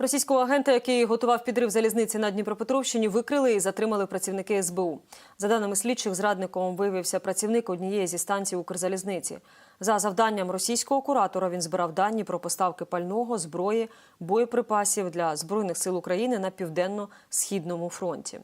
Російського агента, який готував підрив залізниці на Дніпропетровщині, викрили і затримали працівники СБУ. За даними слідчих, зрадником виявився працівник однієї зі станцій Укрзалізниці. За завданням російського куратора він збирав дані про поставки пального, зброї, боєприпасів для збройних сил України на південно-східному фронті.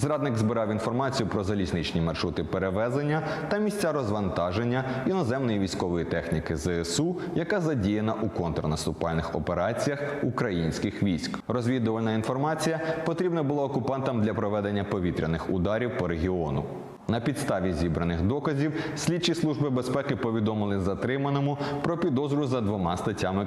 Зрадник збирав інформацію про залізничні маршрути перевезення та місця розвантаження іноземної військової техніки ЗСУ, яка задіяна у контрнаступальних операціях українських військ. Розвідувальна інформація потрібна була окупантам для проведення повітряних ударів по регіону. На підставі зібраних доказів слідчі служби безпеки повідомили затриманому про підозру за двома статтями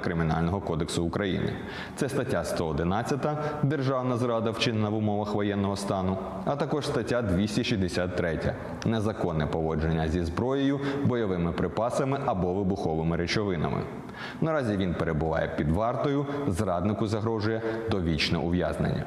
Кримінального кодексу України. Це стаття 111 Державна зрада вчинена в умовах воєнного стану, а також стаття 263 Незаконне поводження зі зброєю, бойовими припасами або вибуховими речовинами. Наразі він перебуває під вартою. Зраднику загрожує довічне ув'язнення.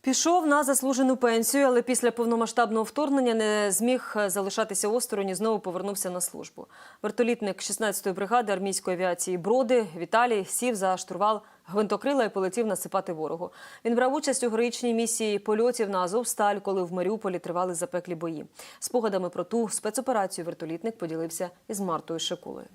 Пішов на заслужену пенсію, але після повномасштабного вторгнення не зміг залишатися осторонь і знову повернувся на службу. Вертолітник 16-ї бригади армійської авіації Броди Віталій сів за штурвал гвинтокрила і полетів насипати ворогу. Він брав участь у героїчній місії польотів на Азовсталь, коли в Маріуполі тривали запеклі бої. Спогадами про ту спецоперацію вертолітник поділився із Мартою Шикулою.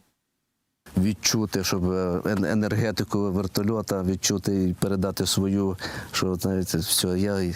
Відчути, щоб е, енергетику вертольота відчути і передати свою, що знаєте, все, я і-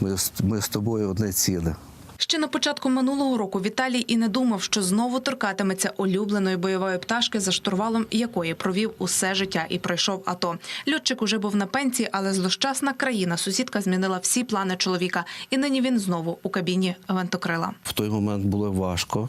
ми, ми з тобою одне ціле. Ще на початку минулого року Віталій і не думав, що знову торкатиметься улюбленої бойової пташки, за штурвалом якої провів усе життя і пройшов АТО. Льотчик уже був на пенсії, але злощасна країна сусідка змінила всі плани чоловіка, і нині він знову у кабіні гвинтокрила. В той момент було важко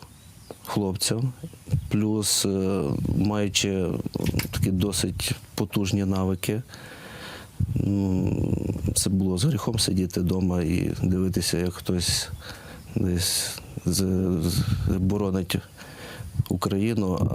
хлопцям, плюс е, маючи такі досить потужні навики. Це було з гріхом сидіти вдома і дивитися, як хтось десь боронить Україну,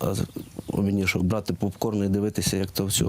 а, а мені брати попкорн і дивитися, як то все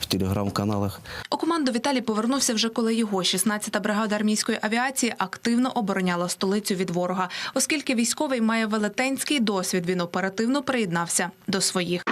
в телеграм-каналах. У команду Віталій повернувся вже коли його 16-та бригада армійської авіації активно обороняла столицю від ворога. Оскільки військовий має велетенський досвід, він оперативно приєднався до своїх.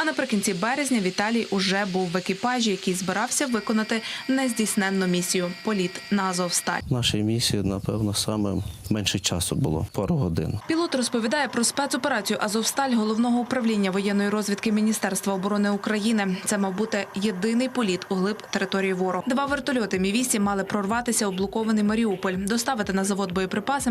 А наприкінці березня Віталій уже був в екіпажі, який збирався виконати нездійсненну місію політ на Азовсталь. Нашій місії, напевно, саме менше часу було пару годин. Пілот розповідає про спецоперацію Азовсталь головного управління воєнної розвідки Міністерства оборони України. Це мав бути єдиний політ у глиб території ворога. Два вертольоти Мі 8 мали прорватися у блокований Маріуполь, доставити на завод боєприпаси,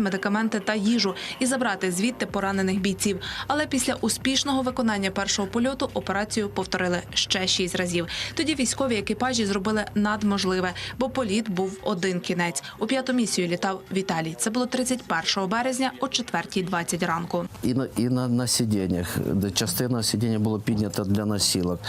медикаменти та їжу і забрати звідти поранених бійців. Але після успішного виконання першого польоту операцію повторили ще шість разів. Тоді військові екіпажі зробили надможливе, бо політ був один кінець. У п'яту місію літав Віталій. Це було 31 березня о 4.20 ранку. І на, і на, на сидіннях, де частина сидіння була піднята для насілок.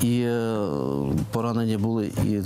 І е, поранені були і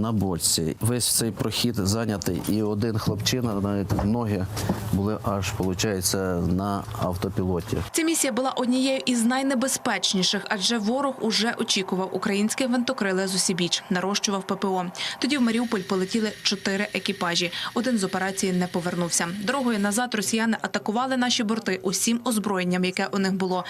на бочці. Весь цей прохід зайнятий, і один хлопчина, навіть ноги були аж, виходить, на автопілоті. Ця місія була однією із найнебезпечніших, адже ворог уже очікував українське гвинтокриле з усібіч, нарощував ППО. Тоді в Маріуполь полетіли чотири екіпажі. Один з операції не повернувся. Дорогою назад росіяни атакували наші борти усім озброєнням, яке у них було.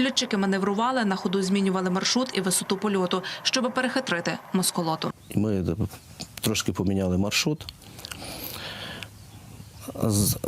Льотчики маневрували, на ходу змінювали маршрут і висоту польоту, щоб перехитрити москолоту. Ми е, трошки поміняли маршрут.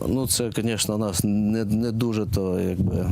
Ну, це, звісно, нас не, не дуже то якби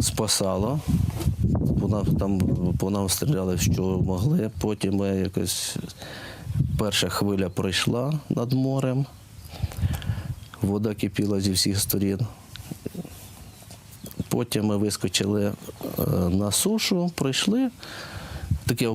спасало. По нам, там, по нам стріляли, що могли. Потім ми якось перша хвиля пройшла над морем. Вода кипіла зі всіх сторін. Потім ми вискочили е, на сушу, пройшли. Таке,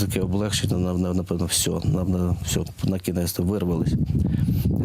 таке облегчення, нам, нам, напевно, все, нам на, все, на кінець вирвались.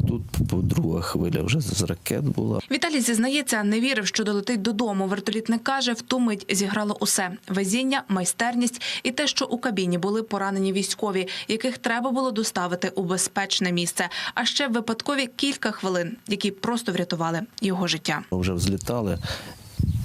І тут по- друга хвиля вже з ракет була. Віталій зізнається, не вірив, що долетить додому. Вертолітник каже, в ту мить зіграло усе: везіння, майстерність і те, що у кабіні були поранені військові, яких треба було доставити у безпечне місце. А ще випадкові кілька хвилин, які просто врятували його життя. Ми вже взлітали.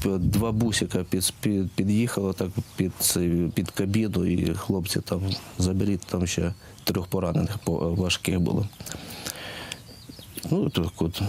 Два бусика під, під, під'їхало так під, під кабіну, і хлопці там заберіть, там ще трьох поранених по- важких було. Ну, так от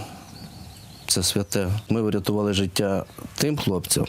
це святе. Ми врятували життя тим хлопцям.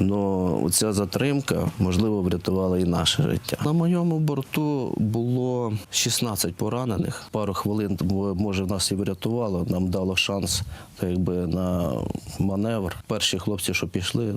Але ця затримка, можливо, врятувала і наше життя. На моєму борту було 16 поранених. Пару хвилин, може, нас і врятувало, нам дало шанс якби, на маневр. Перші хлопці, що пішли,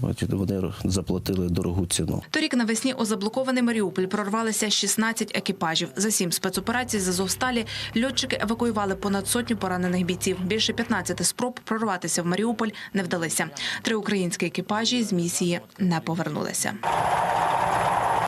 бачите, вони заплатили дорогу ціну. Торік навесні у заблокований Маріуполь прорвалися 16 екіпажів. За сім спецоперацій з Азовсталі льотчики евакуювали понад сотню поранених бійців. Більше 15 спроб прорватися в Маріуполь не вдалися. Три українські екіпажі з місії не повернулися.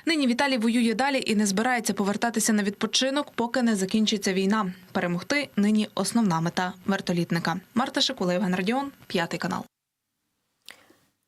Нині Віталій воює далі і не збирається повертатися на відпочинок, поки не закінчиться війна. Перемогти нині основна мета вертолітника. Марта Шикула, Євген Радіон, п'ятий канал.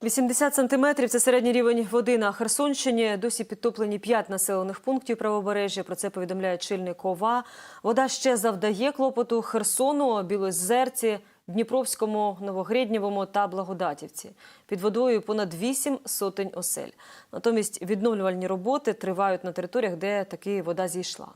80 сантиметрів – це середній рівень води на Херсонщині. Досі підтоплені 5 населених пунктів правобережжя. Про це повідомляє чільник ОВА. Вода ще завдає клопоту Херсону, Білозерці, Дніпровському, Новогріднєвому та Благодатівці. Під водою понад 8 сотень осель. Натомість відновлювальні роботи тривають на територіях, де таки вода зійшла.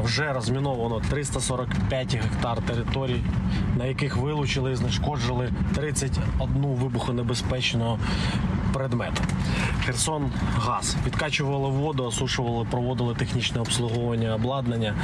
Вже розміновано 345 гектар територій, на яких вилучили і знешкоджили 31 вибухонебезпечного предмету. Херсон газ. Підкачували воду, осушували, проводили технічне обслуговування обладнання.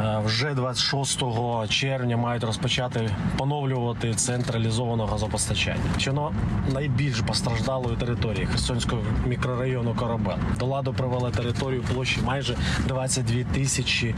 Е, Вже 26 червня мають розпочати поновлювати централізоване газопостачання. Що найбільш постраждалої території Херсонського мікрорайону Корабел. До ладу привели територію площі майже 22 тисячі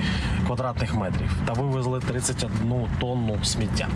квадратних метрів та вивезли 31 тонну сміття.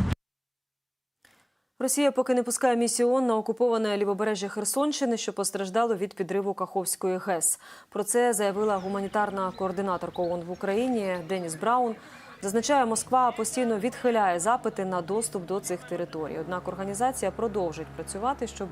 Росія поки не пускає місію ООН на окуповане лівобережжя Херсонщини, що постраждало від підриву Каховської ГЕС. Про це заявила гуманітарна координаторка ООН в Україні Деніс Браун. Зазначає, Москва постійно відхиляє запити на доступ до цих територій. Однак організація продовжить працювати, щоб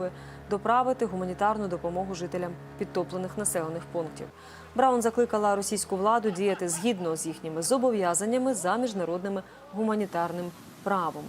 доправити гуманітарну допомогу жителям підтоплених населених пунктів. Браун закликала російську владу діяти згідно з їхніми зобов'язаннями за міжнародним гуманітарним правом.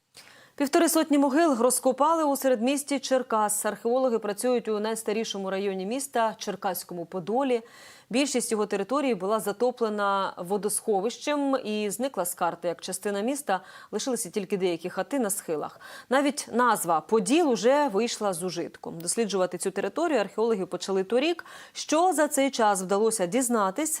Півтори сотні могил розкопали у середмісті Черкас. Археологи працюють у найстарішому районі міста Черкаському Подолі. Більшість його території була затоплена водосховищем і зникла з карти. Як частина міста лишилися тільки деякі хати на схилах. Навіть назва Поділ уже вийшла з ужитку. Досліджувати цю територію археологи почали торік. Що за цей час вдалося дізнатись,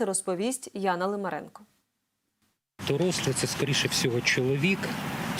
розповість Яна Лимаренко. Дорослий це скоріше всього чоловік,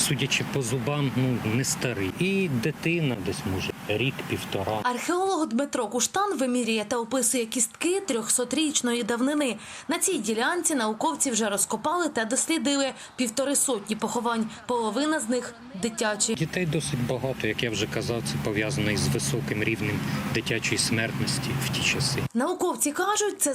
судячи по зубам, ну не старий. І дитина десь може рік-півтора. Археолог Дмитро Куштан вимірює та описує кістки 300-річної давнини. На цій ділянці науковці вже розкопали та дослідили півтори сотні поховань. Половина з них дитячі. Дітей досить багато, як я вже казав, це пов'язано із високим рівнем дитячої смертності в ті часи. Науковці кажуть, це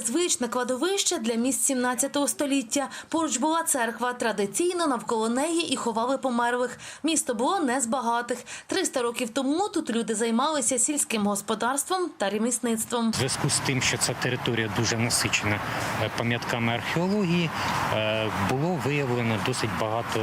звичне кладовище для місць 17 століття. Поруч була церква. Традиційно навколо неї і ховали померлих. Місто було не з багатих. 300 років тому тут люди займалися сільським господарством та ремісництвом. В зв'язку з тим, що ця територія дуже насичена е, пам'ятками археології, е, було виявлено досить багато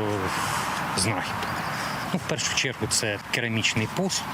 знахідок. Ну, в першу чергу це керамічний посуд,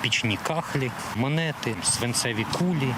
пічні кахлі, монети, свинцеві кулі,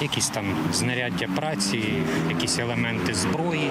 якісь там знаряддя праці, якісь елементи зброї,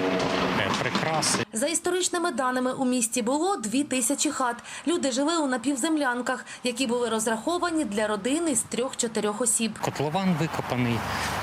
е, прикраси. За історичними даними у місті було дві тисячі хат. Люди жили у напівземлянках, які були розраховані для родини з трьох-чотирьох осіб. Котлован викопаний,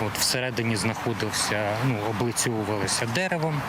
от всередині знаходився, ну, облицьовувалися деревом.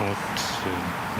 От, е,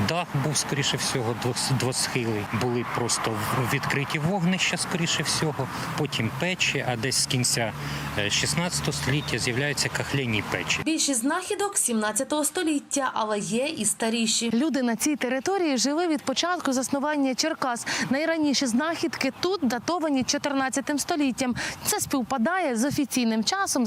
дах був, скоріше всього, двос- двосхилий. Були просто в- відкриті вогнища, скоріше всього, потім печі, а десь з кінця е, 16 століття з'являються кахляні печі. Більшість знахідок 17 століття, але є і старіші. Люди на цій території жили від початку заснування Черкас. Найраніші знахідки тут датовані 14 століттям. Це співпадає з офіційним часом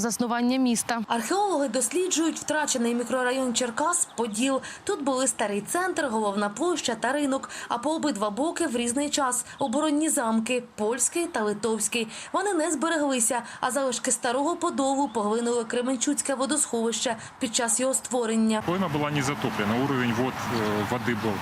заснування міста. Археологи досліджують втрачений мікрорайон Черкас Поділ. Тут були старий центр, головна площа та ринок. А по обидва боки в різний час оборонні замки польський та литовський. Вони не збереглися, а залишки старого подолу поглинули Кременчуцьке водосховище під час його створення. Пойма была не затоплена, уровень вод, э, воды был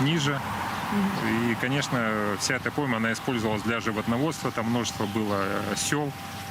ниже. И, конечно, вся эта пойма, она использовалась для животноводства. Там множество было э, сел,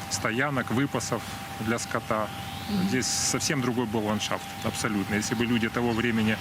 стоянок, выпасов для скота. Здесь совсем другой был ландшафт, абсолютно. Если бы люди того времени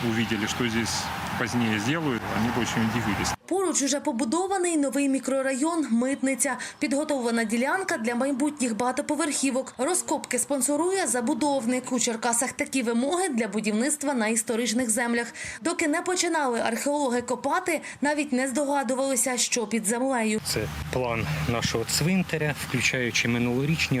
увидели, что здесь позднее сделают, они бы очень удивились. Поруч уже побудований новий мікрорайон Митниця. Підготовлена ділянка для майбутніх багатоповерхівок. Розкопки спонсорує забудовник. У Черкасах такі вимоги для будівництва на історичних землях. Доки не починали археологи копати, навіть не здогадувалися, що під землею. Це план нашого цвинтаря, включаючи минулорічні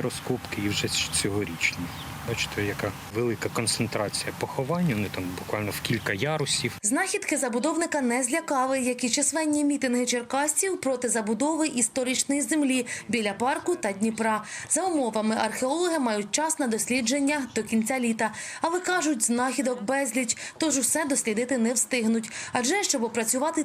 розкопки і вже цьогорічні. Бачите, яка велика концентрація поховань, вони там буквально в кілька ярусів. Знахідки забудовника не злякали, як і численні мітинги черкасців проти забудови історичної землі біля парку та Дніпра. За умовами археологи мають час на дослідження до кінця літа. Але кажуть, знахідок безліч, тож усе дослідити не встигнуть. Адже щоб опрацювати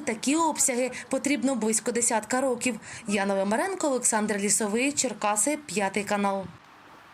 такі обсяги, потрібно близько десятка років. Яна Лемаренко, Олександр Лісовий, Черкаси, п'ятий канал.